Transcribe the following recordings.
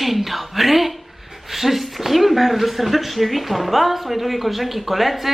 Dzień dobry wszystkim, bardzo serdecznie witam Was, moje drogie koleżanki i koledzy.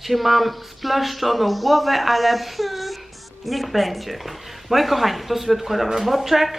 Dzisiaj mam splaszczoną głowę, ale hmm, niech będzie. Moi kochani, to sobie odkładam na boczek.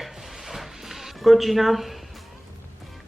Godzina,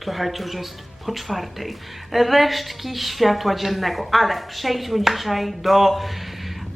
słuchajcie, już jest po czwartej. Resztki światła dziennego, ale przejdźmy dzisiaj do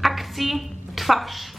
akcji twarz.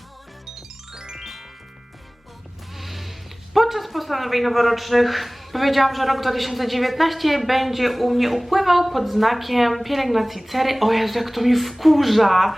Podczas postanowień noworocznych powiedziałam, że rok 2019 będzie u mnie upływał pod znakiem pielęgnacji cery. O Jezu, jak to mnie wkurza!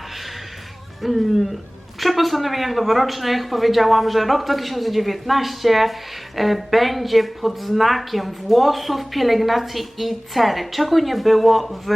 Mm, Przy postanowieniach noworocznych powiedziałam, że rok 2019 e, będzie pod znakiem włosów, pielęgnacji i cery, czego nie było w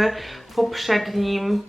poprzednim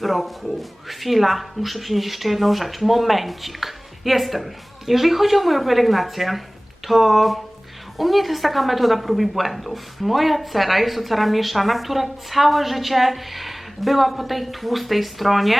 roku. Chwila, muszę przynieść jeszcze jedną rzecz. Momencik. Jestem. Jeżeli chodzi o moją pielęgnację, to u mnie to jest taka metoda prób i błędów. Moja cera jest to cera mieszana, która całe życie była po tej tłustej stronie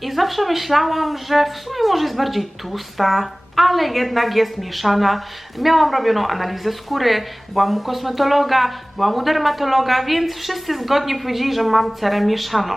i zawsze myślałam, że w sumie może jest bardziej tłusta, ale jednak jest mieszana. Miałam robioną analizę skóry, byłam u kosmetologa, byłam u dermatologa, więc wszyscy zgodnie powiedzieli, że mam cerę mieszaną.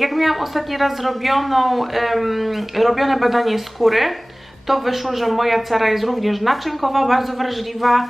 Jak miałam ostatni raz zrobioną, em, robione badanie skóry, to wyszło, że moja cera jest również naczynkowa, bardzo wrażliwa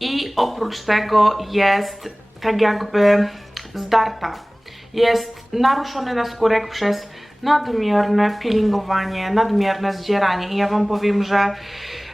i oprócz tego jest tak jakby zdarta. Jest naruszony naskórek przez nadmierne peelingowanie, nadmierne zdzieranie. I ja Wam powiem, że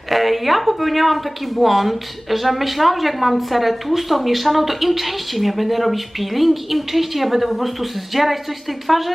e, ja popełniałam taki błąd, że myślałam, że jak mam cerę tłustą, mieszaną, to im częściej ja będę robić peeling, im częściej ja będę po prostu zdzierać coś z tej twarzy,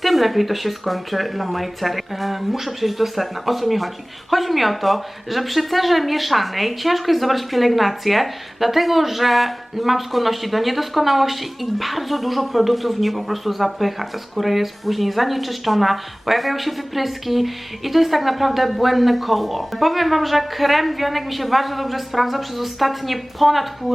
tym lepiej to się skończy dla mojej cery. E, muszę przejść do sedna. O co mi chodzi? Chodzi mi o to, że przy cerze mieszanej ciężko jest dobrać pielęgnację, dlatego że mam skłonności do niedoskonałości i bardzo dużo produktów w nie po prostu zapycha. Ta skóra jest później zanieczyszczona, pojawiają się wypryski i to jest tak naprawdę błędne koło. Powiem Wam, że krem wianek mi się bardzo dobrze sprawdza przez ostatnie ponad pół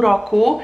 roku.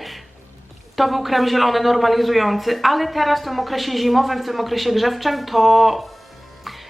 To był krem zielony normalizujący, ale teraz w tym okresie zimowym, w tym okresie grzewczym to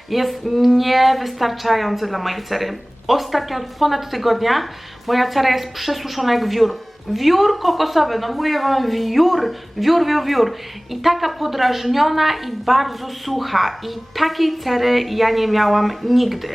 jest niewystarczający dla mojej cery. Ostatnio od ponad tygodnia moja cera jest przesuszona jak wiór. Wiór kokosowy, no mówię wam wiór, wiór, wiór, wiór. I taka podrażniona i bardzo sucha. I takiej cery ja nie miałam nigdy.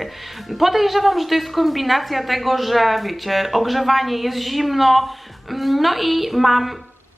Podejrzewam, że to jest kombinacja tego, że wiecie, ogrzewanie jest zimno, no i mam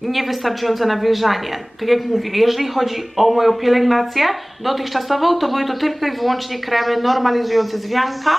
niewystarczające nawilżanie. Tak jak mówię, jeżeli chodzi o moją pielęgnację dotychczasową, to były to tylko i wyłącznie kremy normalizujące zwianka,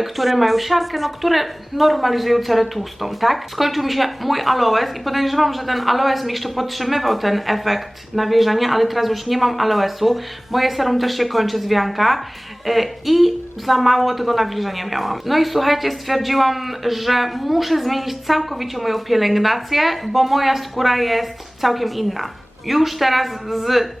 które mają siarkę, no które normalizują cerę tłustą, tak? Skończył mi się mój aloes i podejrzewam, że ten aloes mi jeszcze podtrzymywał ten efekt nawilżania, ale teraz już nie mam aloesu. Moje serum też się kończy zwianka y, i za mało tego nawilżenia miałam. No i słuchajcie, stwierdziłam, że muszę zmienić całkowicie moją pielęgnację, bo moja skóra jest całkiem inna. Już teraz z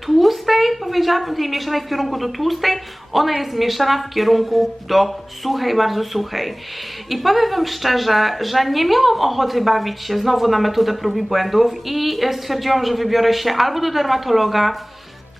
tłustej, powiedziałabym tej mieszanej w kierunku do tłustej, ona jest mieszana w kierunku do suchej, bardzo suchej. I powiem Wam szczerze, że nie miałam ochoty bawić się znowu na metodę prób i błędów i stwierdziłam, że wybiorę się albo do dermatologa,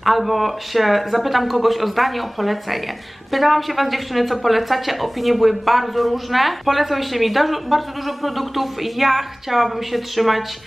albo się zapytam kogoś o zdanie, o polecenie. Pytałam się Was dziewczyny, co polecacie, opinie były bardzo różne. Polecałyście mi bardzo dużo produktów, ja chciałabym się trzymać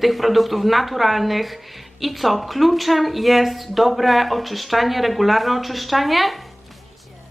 tych produktów naturalnych. I co? Kluczem jest dobre oczyszczanie, regularne oczyszczanie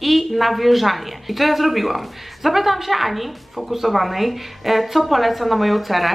i nawilżanie. I to ja zrobiłam. Zapytam się Ani, fokusowanej, e, co poleca na moją cerę.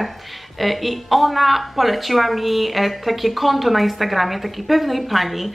E, I ona poleciła mi e, takie konto na Instagramie, takiej pewnej pani.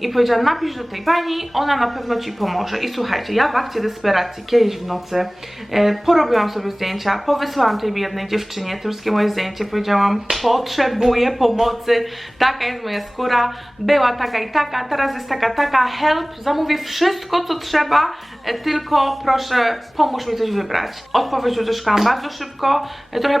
I powiedziała, napisz do tej pani, ona na pewno Ci pomoże. I słuchajcie, ja w akcie desperacji kiedyś w nocy e, porobiłam sobie zdjęcia, powysyłam tej jednej dziewczynie te wszystkie moje zdjęcia, powiedziałam, potrzebuję pomocy, taka jest moja skóra, była taka i taka, teraz jest taka, taka, help, zamówię wszystko, co trzeba, e, tylko proszę, pomóż mi coś wybrać. Odpowiedź uzyskałam bardzo szybko, e, trochę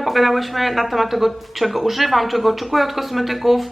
pogadałyśmy na temat tego, czego używam, czego oczekuję od kosmetyków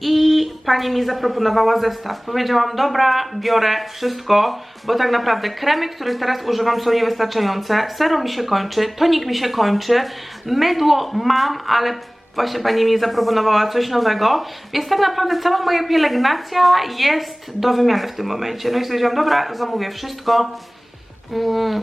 i pani mi zaproponowała zestaw. Powiedziałam, dobra, biorę wszystko, bo tak naprawdę kremy, których teraz używam są niewystarczające, serum mi się kończy, tonik mi się kończy, mydło mam, ale właśnie pani mi zaproponowała coś nowego, więc tak naprawdę cała moja pielęgnacja jest do wymiany w tym momencie. No i stwierdziłam, dobra, zamówię wszystko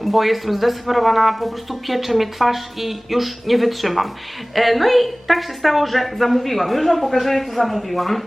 bo jestem zdesperowana, po prostu piecze mnie twarz i już nie wytrzymam. E, No i tak się stało, że zamówiłam. Już Wam pokazuję, co zamówiłam.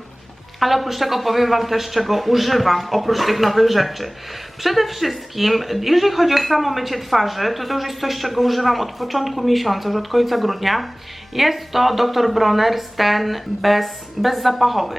Ale oprócz tego powiem Wam też, czego używam, oprócz tych nowych rzeczy. Przede wszystkim, jeżeli chodzi o samo mycie twarzy, to to już jest coś, czego używam od początku miesiąca, już od końca grudnia. Jest to Dr. Bronner ten bez, bezzapachowy.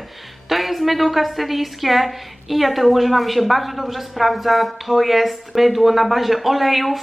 Jest mydło kastylijskie i ja tego używam i się bardzo dobrze sprawdza. To jest mydło na bazie olejów.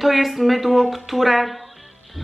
To jest mydło, które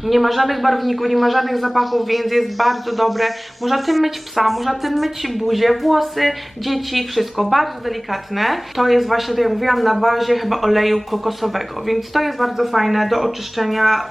nie ma żadnych barwników, nie ma żadnych zapachów, więc jest bardzo dobre. Można tym myć psa, można tym myć buzię, włosy, dzieci, wszystko. Bardzo delikatne. To jest właśnie, tak jak mówiłam, na bazie chyba oleju kokosowego, więc to jest bardzo fajne do oczyszczenia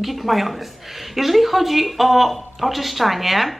git majonez. Jeżeli chodzi o oczyszczanie,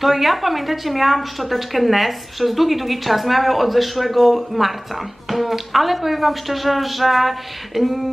to ja pamiętacie miałam szczoteczkę Ness przez długi, długi czas, miałam ją od zeszłego marca, Mm, ale powiem Wam szczerze, że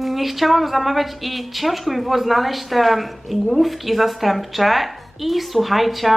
nie chciałam zamawiać i ciężko mi było znaleźć te główki zastępcze i słuchajcie,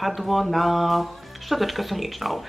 padło na szczoteczkę soniczną.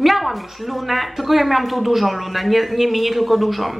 Miałam już lunę, tylko ja miałam tą dużą lunę, nie, nie mini, tylko dużą.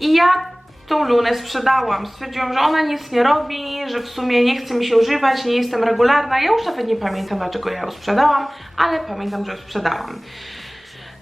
I ja tą lunę sprzedałam. Stwierdziłam, że ona nic nie robi, że w sumie nie chce mi się używać, nie jestem regularna. Ja już nawet nie pamiętam, dlaczego ja ją sprzedałam, ale pamiętam, że ją sprzedałam.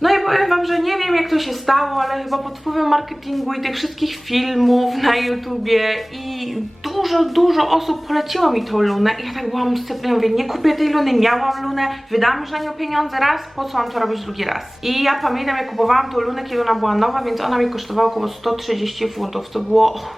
No i powiem Wam, że nie wiem jak to się stało, ale chyba pod wpływem marketingu i tych wszystkich filmów na YouTubie i dużo, dużo osób poleciło mi tą lunę i ja tak byłam sceptyczna, mówię, nie kupię tej luny, miałam lunę, wydałam już na nią pieniądze raz, po co mam to robić drugi raz? I ja pamiętam, jak kupowałam tą lunę, kiedy ona była nowa, więc ona mi kosztowała około 130 funtów, to było oh,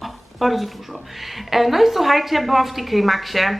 oh, bardzo dużo. E, No i słuchajcie, byłam w TK Maxie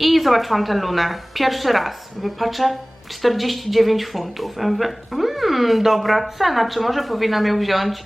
i zobaczyłam tę lunę pierwszy raz, wypatrzę 49 funtów. Ja mówię, mmm, dobra cena, czy może powinnam ją wziąć?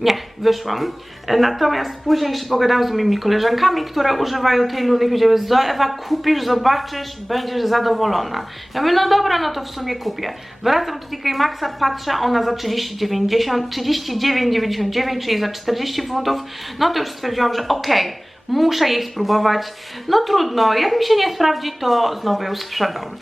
Nie, wyszłam. Natomiast później jeszcze pogadałam z moimi koleżankami, które używają tej luny i powiedziały, Zo Ewa, kupisz, zobaczysz, będziesz zadowolona. Ja mówię, no dobra, no to w sumie kupię. Wracam do TK Maxa, patrzę, ona za 30,90, 39,99, czyli za 40 funtów. No to już stwierdziłam, że okej, muszę jej spróbować. No trudno, jak mi się nie sprawdzi, to znowu ją sprzedam.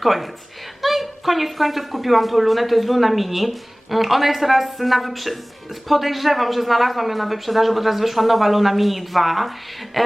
Koniec. No i koniec końców kupiłam tą lunę, to jest Luna Mini. Mm, Ona jest teraz na wyprzedaży, podejrzewam, że znalazłam ją na wyprzedaży, bo teraz wyszła nowa Luna Mini 2. Em,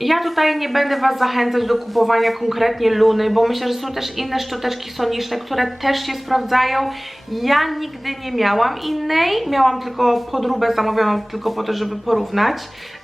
ja tutaj nie będę Was zachęcać do kupowania konkretnie Luny, bo myślę, że są też inne szczoteczki soniczne, które też się sprawdzają. Ja nigdy nie miałam innej, miałam tylko podróbę zamówioną tylko po to, żeby porównać,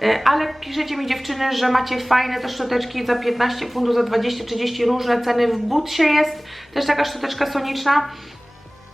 E, ale piszecie mi dziewczyny, że macie fajne te szczoteczki za 15 funtów, za 20-30 różne ceny. W Butsie jest też taka szczoteczka soniczna.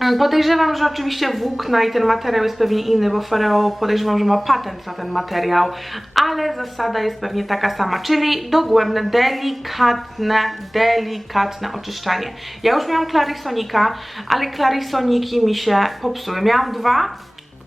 Mm, Podejrzewam, że oczywiście włókna i ten materiał jest pewnie inny, bo Ferreo podejrzewam, że ma patent na ten materiał, ale zasada jest pewnie taka sama, czyli dogłębne, delikatne, delikatne oczyszczanie. Ja już miałam Clarisonika, ale Clarisoniki mi się popsuły. Miałam dwa,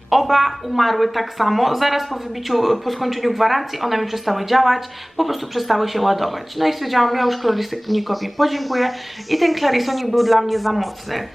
Oba umarły tak samo, zaraz po wybiciu, po skończeniu gwarancji one mi przestały działać, po prostu przestały się ładować. No i stwierdziłam, ja już Clarisonikowi podziękuję i ten Clarisonik był dla mnie za mocny.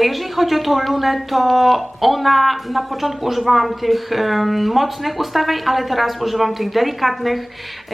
Jeżeli chodzi o tą lunę, to ona na początku używałam tych mocnych ustawień, ale teraz używam tych delikatnych.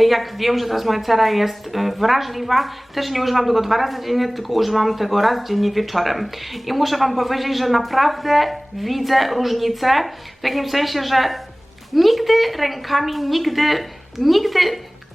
Jak wiem, że teraz moja cera jest e, wrażliwa, też nie używam tego dwa razy dziennie, tylko używam tego raz dziennie wieczorem. I muszę Wam powiedzieć, że naprawdę widzę różnicę w takim sensie, że nigdy rękami, nigdy, nigdy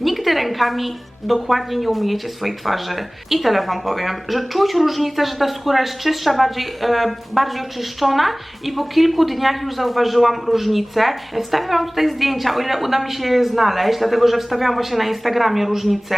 Nigdy rękami dokładnie nie umyjecie swojej twarzy. I tyle Wam powiem, że czuć różnicę, że ta skóra jest czystsza, bardziej, e, bardziej oczyszczona i po kilku dniach już zauważyłam różnicę. Wstawiłam tutaj zdjęcia, o ile uda mi się je znaleźć, dlatego że wstawiałam właśnie na Instagramie różnicę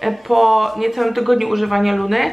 e, po niecałym tygodniu używania Luny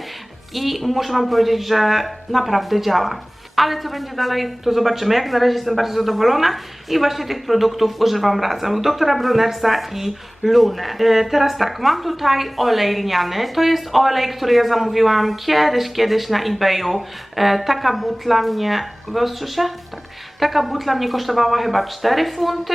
i muszę Wam powiedzieć, że naprawdę działa ale co będzie dalej, to zobaczymy. Jak na razie jestem bardzo zadowolona i właśnie tych produktów używam razem. Doktora Bronnersa i Lunę. E, teraz tak, mam tutaj olej lniany. To jest olej, który ja zamówiłam kiedyś, kiedyś na eBayu. E, taka butla mnie... Wyostrzy się? Tak. Taka butla mnie kosztowała chyba 4 funty.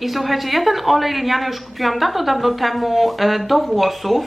I słuchajcie, ja ten olej lniany już kupiłam dawno, dawno temu e, do włosów.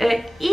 E, I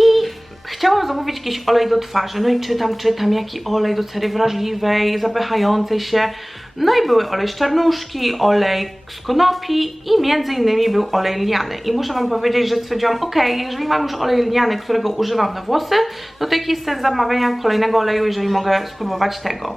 chciałam zamówić jakiś olej do twarzy, no i czytam, czytam, jaki olej do cery wrażliwej, zapychającej się. No i były olej z czarnuszki, olej z konopi i między innymi był olej lniany. I muszę Wam powiedzieć, że stwierdziłam, ok, jeżeli mam już olej lniany, którego używam na włosy, no to jaki jest sens zamawiania kolejnego oleju, jeżeli mogę spróbować tego.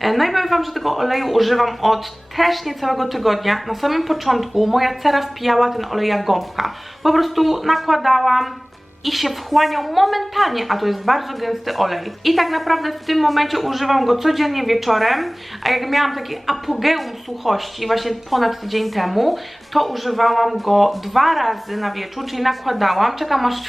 E, No i powiem Wam, że tego oleju używam od też niecałego tygodnia. Na samym początku moja cera wpijała ten olej jak gąbka. Po prostu nakładałam, i się wchłaniał momentalnie, a to jest bardzo gęsty olej. I tak naprawdę w tym momencie używam go codziennie wieczorem, a jak miałam takie apogeum suchości właśnie ponad tydzień temu, to używałam go dwa razy na wieczór, czyli nakładałam, czekam aż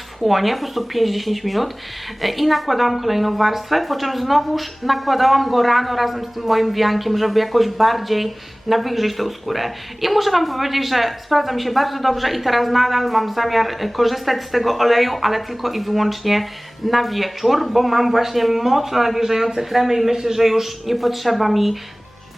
wchłonie, po prostu 5-10 minut e, i nakładałam kolejną warstwę, po czym znowuż nakładałam go rano razem z tym moim wiankiem, żeby jakoś bardziej nawilżyć tą skórę. I muszę Wam powiedzieć, że sprawdza mi się bardzo dobrze i teraz nadal mam zamiar e, korzystać z tego oleju, ale tylko i wyłącznie na wieczór, bo mam właśnie mocno nawilżające kremy i myślę, że już nie potrzeba mi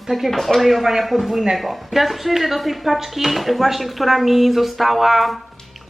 takiego olejowania podwójnego. Teraz przejdę do tej paczki właśnie, która mi została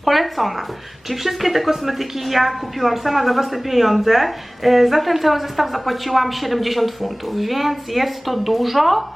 polecona. Czyli wszystkie te kosmetyki ja kupiłam sama za własne pieniądze. E, Za ten cały zestaw zapłaciłam 70 funtów, więc jest to dużo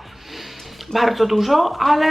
bardzo dużo, ale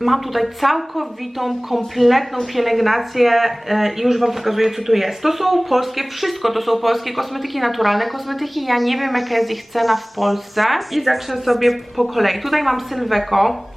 mam tutaj całkowitą, kompletną pielęgnację e, i już Wam pokazuję co tu jest. To są polskie, wszystko to są polskie kosmetyki naturalne, kosmetyki, ja nie wiem jaka jest ich cena w Polsce i zacznę sobie po kolei. Tutaj mam Sylweko,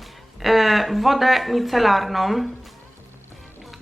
e, wodę micelarną,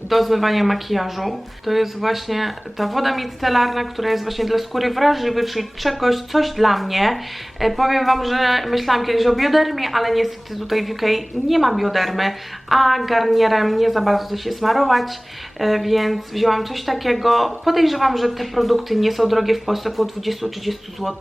do zmywania makijażu. To jest właśnie ta woda micelarna, która jest właśnie dla skóry wrażliwej, czyli czegoś, coś dla mnie. E, powiem Wam, że myślałam kiedyś o biodermie, ale niestety tutaj w UK nie ma biodermy, a garnierem nie za bardzo się smarować, e, więc wzięłam coś takiego. Podejrzewam, że te produkty nie są drogie w Polsce, około 20-30 zł.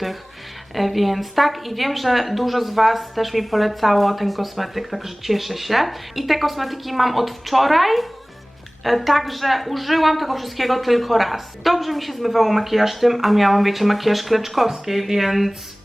Więc tak i wiem, że dużo z Was też mi polecało ten kosmetyk, także cieszę się. I te kosmetyki mam od wczoraj, Także użyłam tego wszystkiego tylko raz. Dobrze mi się zmywało makijaż tym, a miałam, wiecie, makijaż kleczkowskiej, więc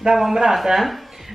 dałam radę.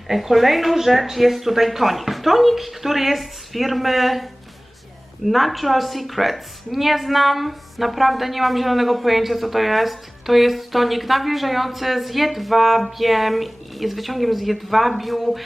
E, Kolejną rzecz jest tutaj tonik. Tonik, który jest z firmy Natural Secrets. Nie znam, naprawdę nie mam zielonego pojęcia co to jest. To jest tonik nawilżający z jedwabiem, i z wyciągiem z jedwabiu e,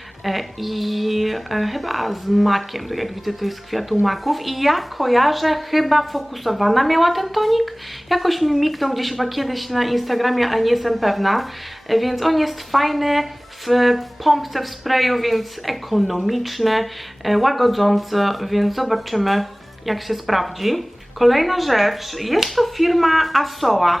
i e, chyba z makiem. To jak widzę to jest kwiatu maków i ja kojarzę chyba fokusowana miała ten tonik. Jakoś mi mignął gdzieś chyba kiedyś na Instagramie, ale nie jestem pewna. E, Więc on jest fajny, w pompce w sprayu, więc ekonomiczny, e, łagodzący, więc zobaczymy jak się sprawdzi. Kolejna rzecz, jest to firma Asoa.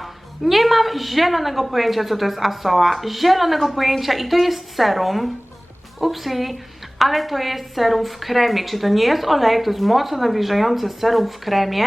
Nie mam zielonego pojęcia co to jest Asoa, zielonego pojęcia i to jest serum, upsi, ale to jest serum w kremie, czyli to nie jest olejek, to jest mocno nawilżający serum w kremie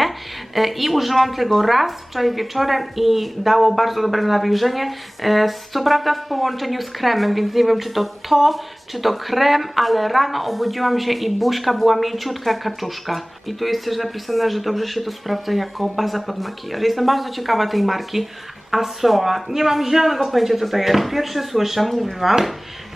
e, i użyłam tego raz wczoraj wieczorem i dało bardzo dobre nawilżenie, e, co prawda w połączeniu z kremem, więc nie wiem czy to to, czy to krem, ale rano obudziłam się i buźka była mięciutka kaczuszka. I tu jest też napisane, że dobrze się to sprawdza jako baza pod makijaż. Jestem bardzo ciekawa tej marki. Asoa. Nie mam zielonego pojęcia co to jest. Pierwszy słyszę, mówię Wam.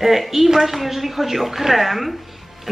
E, I właśnie jeżeli chodzi o krem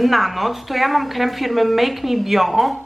na noc, to ja mam krem firmy Make Me Bio.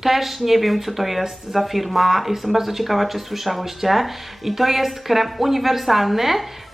Też nie wiem co to jest za firma. Jestem bardzo ciekawa czy słyszałyście. I to jest krem uniwersalny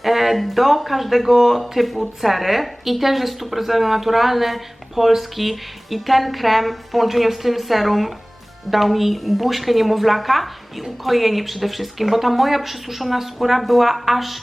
e, do każdego typu cery. I też jest 100% naturalny, polski. I ten krem w połączeniu z tym serum dał mi buźkę niemowlaka i ukojenie przede wszystkim, bo ta moja przysuszona skóra była aż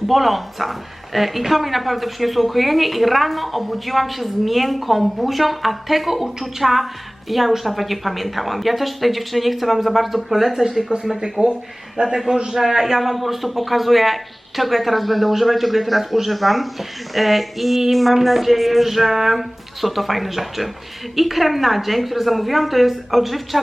boląca. E, I to mi naprawdę przyniosło ukojenie i rano obudziłam się z miękką buzią, a tego uczucia ja już nawet nie pamiętałam. Ja też tutaj dziewczyny nie chcę Wam za bardzo polecać tych kosmetyków, dlatego że ja Wam po prostu pokazuję czego ja teraz będę używać, czego ja teraz używam E, i mam nadzieję, że są to fajne rzeczy. I krem na dzień, który zamówiłam to jest odżywcza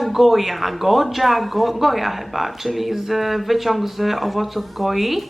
goja, goja, go, goja chyba, czyli z wyciąg z owoców goi.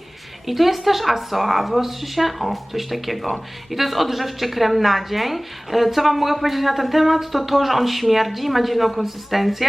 I to jest też Asoa, wyostrzy się, o, coś takiego. I to jest odżywczy krem na dzień. E, Co Wam mogę powiedzieć na ten temat, to to, że on śmierdzi, ma dziwną konsystencję.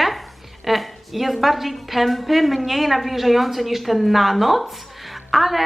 E, Jest bardziej tępy, mniej nawilżający niż ten na noc, ale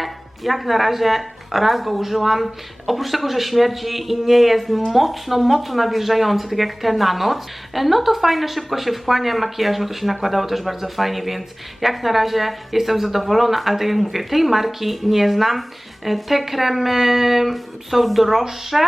jak na razie raz go użyłam. Oprócz tego, że śmierdzi i nie jest mocno, mocno nawilżający, tak jak te na noc, e, no to fajne, szybko się wchłania, makijaż, no to się nakładało też bardzo fajnie, więc jak na razie jestem zadowolona, ale tak jak mówię, tej marki nie znam. E, Te kremy są droższe,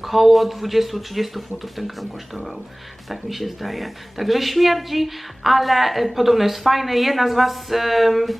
Koło 20-30 funtów ten krem kosztował, tak mi się zdaje. Także śmierdzi, ale y, podobno jest fajny. Jedna z Was, ym,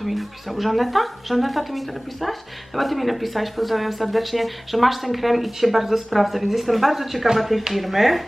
kto to mi napisał? Żaneta? Żaneta, Ty mi to napisałaś? Chyba Ty mi napisałaś, pozdrawiam serdecznie, że masz ten krem i Ci się bardzo sprawdza, więc jestem bardzo ciekawa tej firmy.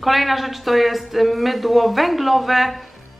Kolejna rzecz to jest mydło węglowe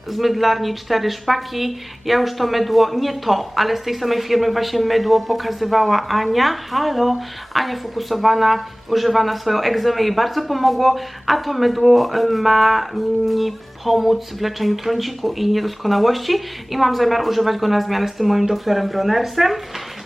z mydlarni cztery szpaki. Ja już to mydło, nie to, ale z tej samej firmy właśnie mydło pokazywała Ania. Halo, Ania fokusowana, używa na swoją egzemę i bardzo pomogło, a to mydło ma mi pomóc w leczeniu trądziku i niedoskonałości i mam zamiar używać go na zmianę z tym moim doktorem Bronersem.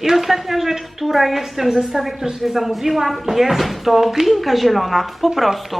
I ostatnia rzecz, która jest w tym zestawie, który sobie zamówiłam, jest to glinka zielona, po prostu.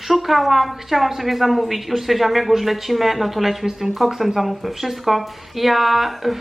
Szukałam, chciałam sobie zamówić, już stwierdziłam, jak już lecimy, no to lećmy z tym koksem, zamówmy wszystko. Ja eh,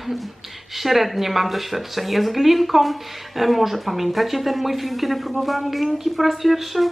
średnie mam doświadczenie z glinką. E, Może pamiętacie ten mój film, kiedy próbowałam glinki po raz pierwszy?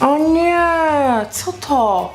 O nie, co to?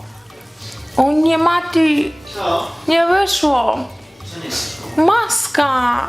O nie, Mati, Co? nie wyszło. Co nie wyszło? Maska!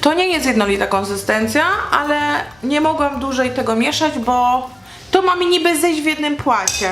To nie jest jednolita konsystencja, ale nie mogłam dłużej tego mieszać, bo to ma mi niby zejść w jednym płacie.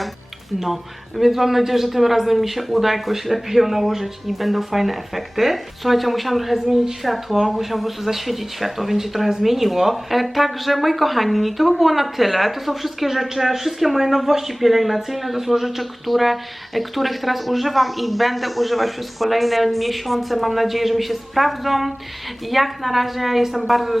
No, więc mam nadzieję, że tym razem mi się uda jakoś lepiej ją nałożyć i będą fajne efekty. Słuchajcie, musiałam trochę zmienić światło, musiałam po prostu zaświecić światło, więc się trochę zmieniło. E, także, moi kochani, to by było na tyle. To są wszystkie rzeczy, wszystkie moje nowości pielęgnacyjne, to są rzeczy, które, e, których teraz używam i będę używać przez kolejne miesiące. Mam nadzieję, że mi się sprawdzą. Jak na razie jestem bardzo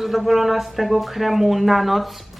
zadowolona z tego kremu na noc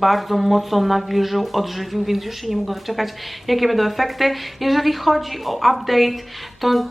bardzo mocno nawilżył, odżywił, więc już się nie mogę doczekać, jakie będą efekty. Jeżeli chodzi o update, to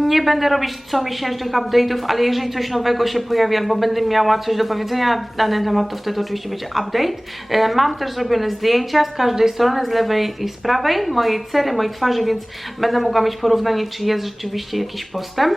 nie będę robić co miesięcznych update'ów, ale jeżeli coś nowego się pojawi albo będę miała coś do powiedzenia na dany temat, to wtedy oczywiście będzie update. E, Mam też zrobione zdjęcia z każdej strony, z lewej i z prawej, mojej cery, mojej twarzy, więc będę mogła mieć porównanie, czy jest rzeczywiście jakiś postęp.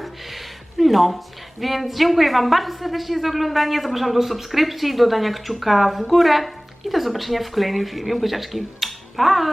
No, więc dziękuję Wam bardzo serdecznie za oglądanie. Zapraszam do subskrypcji, do dania kciuka w górę i do zobaczenia w kolejnym filmie. Buziaczki. Pa!